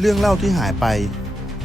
เรื่องเล่าที่หายไป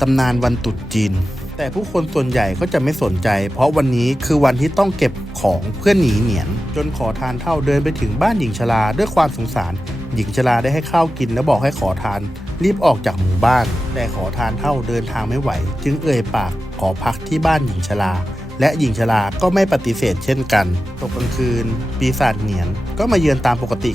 ตำนานวันตรุษจีน แต่ผู้คนส่วนใหญ่ก็จะไม่สนใจ เพราะวันนี้คือวันที่ต้องเก็บของเพื่อหนีเหนียน จนขอทานเท่าเดินไปถึงบ้านหญิงชราด้วยความสงสาร หญิงชราได้ให้ข้าวกินแล้วบอกให้ขอทาน รีบออกจากหมู่บ้าน แต่ขอทานเท่าเดินทางไม่ไหว จึงเอ่ยปากขอพักที่บ้านหญิงชราและหญิงชราก็ไม่ปฏิเสธเช่นกันตกกลางคืน ปีศาจเหนียนก็มาเยือนตามปกติ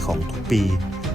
ของทุกปี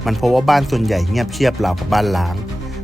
มันพบว่าบ้านส่วนใหญ่เงียบเชียบรากับบ้านล้าง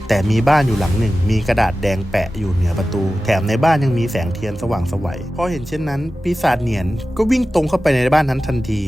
แต่มีบ้านอยู่หลังหนึ่ง มีกระดาษแดงแปะอยู่เหนือประตู แถมในบ้านยังมีแสงเทียนสว่างสวัยพอเห็นเช่นนั้น ปีศาจเหนียนก็วิ่งตรงเข้าไปในบ้านนั้นทันที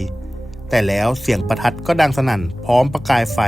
แต่แล้วเสียงประทัดก็ดังสนั่น พร้อมประกายไฟ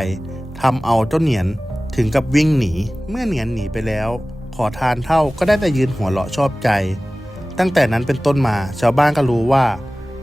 ทำเอาเจ้าเหนียนถึงกับวิ่งหนี เมื่อเหนียนหนีไปแล้ว ขอทานเท่าก็ได้แต่ยืนหัวเราะชอบใจ ตั้งแต่นั้นเป็นต้นมาชาวบ้านก็รู้ว่า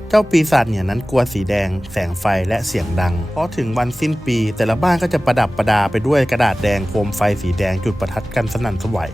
เจ้าปีศาจเนี่ยนั้นกลัวสีแดง แสงไฟและเสียงดัง เพราะถึงวันสิ้นปี แต่ละบ้านก็จะประดับประดาไปด้วยกระดาษแดงโคมไฟสีแดงจุดประทัดกันสนั่นสวัย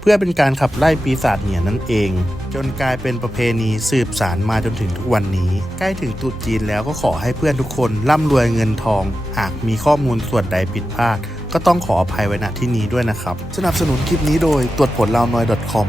เพื่อเป็นการขับไล่ปีศาจเนี่ยนั่นเอง จนกลายเป็นประเพณีสืบสานมาจนถึงทุกวันนี้ ใกล้ถึงตรุษจีนแล้วก็ขอให้เพื่อนทุกคนร่ำรวยเงินทอง หากมีข้อมูลส่วนใดผิดพลาด ก็ต้องขออภัยไว้ณที่นี้ด้วยนะครับ สนับสนุนคลิปนี้โดยตรวจผลลาวนอย .com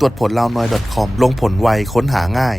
ตรวจผลลาวนอย .com ลงผลไวค้นหาง่าย